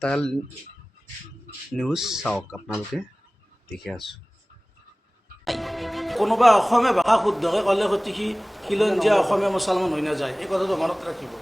এটা নিউজ চাওক আপোনালোকে দেখি আছোঁ। কোনোবা অসমীয়া ভাষা শুদ্ধকৈ ক'লে সতি সি খিলঞ্জীয়া অসমীয়া মুছলমান হৈ নাযায়। এই কথাটো মনত ৰাখিব।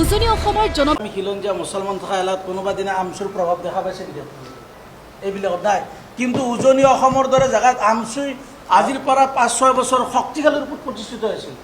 উজনি অসমৰ জন আমি খিলঞ্জীয়া মুছলমান থকা এলাকাত কোনোবা দিনা আমচুৰ প্ৰভাৱ দেখা পাইছে নেকি? এইবিলাকত নাই। কিন্তু উজনি অসমৰ দৰে জেগাত আমচুই আজিৰ পৰা পাঁচ ছয় বছৰ শক্তিশালীৰ ওপৰত প্ৰতিষ্ঠিত হৈছিল।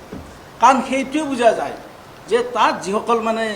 কাৰণ সেইটোৱে বুজা যায় যে তাত যিসকল মানে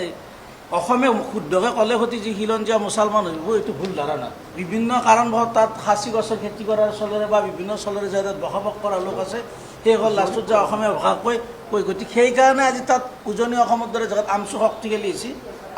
অসমীয়া শুদ্ধকৈ ক'লে সতি যি খিলঞ্জীয়া মুছলমান হ'ব এইটো ভুল ধাৰণা। বিভিন্ন কাৰণবশত তাত সাঁচি গছৰ খেতি কৰাৰ চলেৰে বা বিভিন্ন চলেৰে যাতে বসবাস কৰা লোক আছে সেইসকল লাষ্টত যে অসমীয়া ভাষা কৈ কৈ গতিকে সেইকাৰণে আজি তাত উজনি অসমৰ দৰে জেগাত আমচু শক্তিশালী হৈছে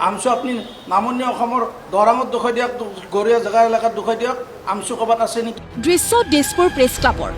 আমচু আপুনি নামনি অসমৰ দৰাঙত দেখুৱাই দিয়ক গৰীয়া জেগা এলেকাত দেখুৱাই দিয়ক আমচু ক'ৰবাত আছে নেকি? দৃশ্য দিছপুৰ প্ৰেছ ক্লাবৰ।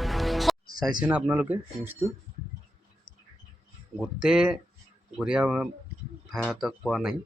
চাইছেনে আপোনালোকে নিউজটো? গোটেই গৰিয়া ভাইহঁতক কোৱা নাই।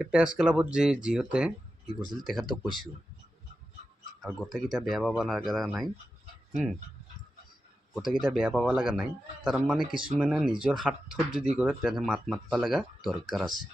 এই প্ৰেছ ক্লাবত যি যিহঁতে কি কৰিছিল, তেখেতক কৈছোঁ। আৰু গোটেইকেইটা বেয়া পাব লগা নাই। গোটেইকেইটা বেয়া পাব লগা নাই। তাৰমানে কিছুমানে নিজৰ স্বাৰ্থত যদি কৰে তেনে মাত মাতিব লগা দৰকাৰ আছে।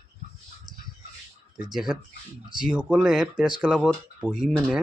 যেখেত যিসকলে প্ৰেছ ক্লাবত বহি মানে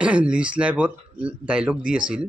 লিষ্ট লাইভত ডাইলগ দি আছিল,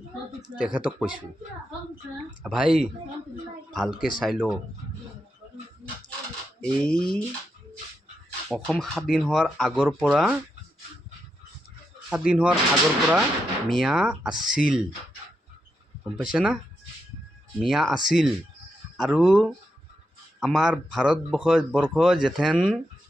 তেখেতক কৈছোঁ। ভাই, ভালকৈ চাই ল। এই অসম স্বাধীন হোৱাৰ আগৰ পৰা, স্বাধীন হোৱাৰ আগৰ পৰা মিয়া আছিল। গম পাইছে না? মিয়া আছিল। আৰু আমাৰ ভাৰতবৰ্ষ বৰ্ষ যেথেন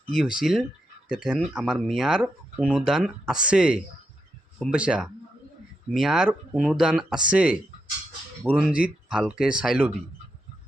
ই হৈছিল, তেথেন আমাৰ মিয়াৰ অনুদান আছে। গম পাইছা? মিয়াৰ অনুদান আছে। বুৰঞ্জীত ভালকৈ চাই ল'বি।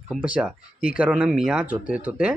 গম পাইছা? সেইকাৰণে মিয়া য'তে ত'তে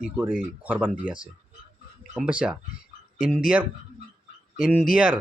ই কৰি ঘৰ বান্ধি আছে। গম পাইছা? ইণ্ডিয়াৰ ইণ্ডিয়াৰ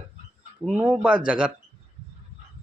কোনোবা জেগাত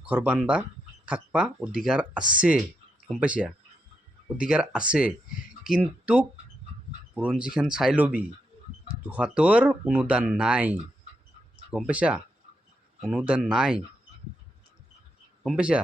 ঘৰ বান্ধবা থাকবা অধিকাৰ আছে, গম পাইছা? অধিকাৰ আছে, কিন্তু বুৰঞ্জীখন চাই ল'বি তোহাঁতৰ অনুদান নাই, গম পাইছা? অনুদান নাই, গম পাইছা?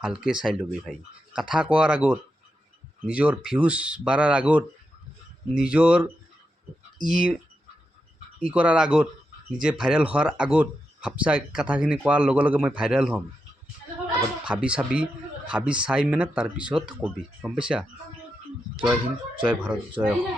ভালকৈ চাই ল'বি ভাই। কথা কোৱাৰ আগত, নিজৰ ভিউজ বাঢ়াৰ আগত, নিজৰ ই ই কৰাৰ আগত, নিজে ভাইৰেল হোৱাৰ আগত ভাবছা কথাখিনি কোৱাৰ লগে লগে মই ভাইৰেল হ'ম। আগত ভাবি চাবি, ভাবি চাই মানে তাৰপিছত কবি, গম পাইছা? জয় হিন্দ, জয় ভাৰত, জয় অসম।